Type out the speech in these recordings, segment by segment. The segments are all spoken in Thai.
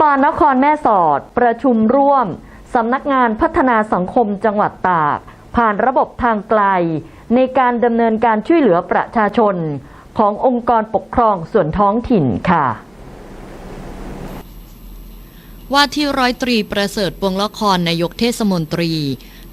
บาลนครแม่สอด ประชุมร่วมสำนักงานพัฒนาสังคมจังหวัดตาก ผ่านระบบทางไกล ในการดำเนินการช่วยเหลือประชาชน ขององค์กรปกครองส่วนท้องถิ่นค่ะว่าที่ร้อยตรีประเสริฐปวงละครนายกเทศมนตรี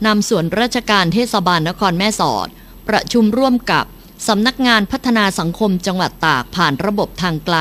นำส่วนราชการเทศบาลนครแม่สอด ประชุมร่วมกับสำนักงานพัฒนาสังคมจังหวัดตากผ่านระบบทางไกล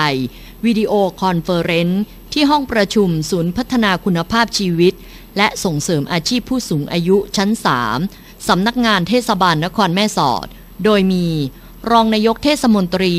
วิดีโอคอนเฟอเรนซ์ ที่ห้องประชุมศูนย์พัฒนาคุณภาพชีวิต และส่งเสริมอาชีพผู้สูงอายุชั้น 3 สำนักงานเทศบาลนครแม่สอด โดยมี รองนายกเทศมนตรี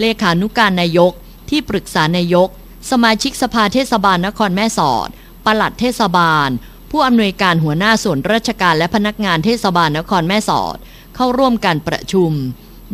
เลขานุการนายก ที่ปรึกษานายก สมาชิกสภาเทศบาลนครแม่สอด ปลัดเทศบาล ผู้อำนวยการหัวหน้าส่วนราชการและพนักงานเทศบาลนครแม่สอด เข้าร่วมการประชุม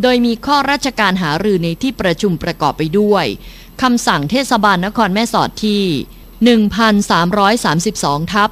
โดยมีข้อราชการหารือในที่ประชุมประกอบไปด้วย คำสั่งเทศบาลนครแม่สอดที่ 1,332 ทับ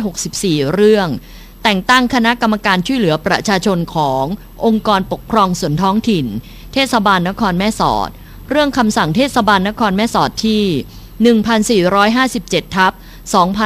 2,564 เรื่อง แต่งตั้งคณะกรรมการช่วยเหลือประชาชนขององค์กรปกครองส่วนท้องถิ่น เทศบาลนครแม่สอด เรื่องคำสั่งเทศบาลนครแม่สอดที่ 1,457 ทับ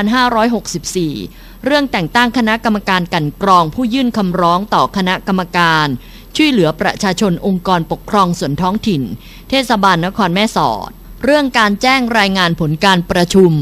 2,564 เรื่องแต่งตั้งคณะกรรมการกันกรองผู้ยื่นคำร้องต่อคณะกรรมการ ช่วยเหลือประชาชนองค์กรปกครองส่วนท้องถิ่น เทศบาลนครแม่สอด เรื่องการแจ้งรายงานผลการประชุม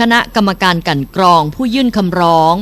คณะกรรมการกันกรองผู้ยื่นคำร้อง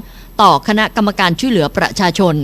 ต่อคณะกรรมการช่วยเหลือประชาชน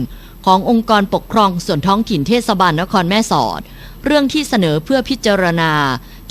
ขององค์กรปกครองส่วนท้องถิ่นเทศบาลนครแม่สอด เรื่องที่เสนอเพื่อพิจารณา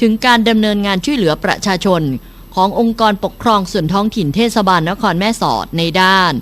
ถึงการดำเนินงานช่วยเหลือประชาชน ขององค์กรปกครองส่วนท้องถิ่นเทศบาลนครแม่สอดในด้าน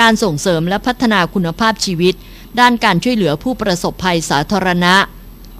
การส่งเสริมและพัฒนาคุณภาพชีวิต ด้านการช่วยเหลือผู้ประสบภัยสาธารณะ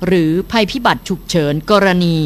หรือภัยพิบัติฉุกเฉินกรณี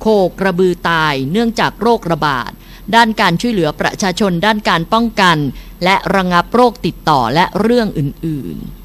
โคกระบือตายเนื่องจากโรคระบาด ด้านการช่วยเหลือประชาชนด้านการป้องกัน และระงับโรคติดต่อและเรื่องอื่น ๆ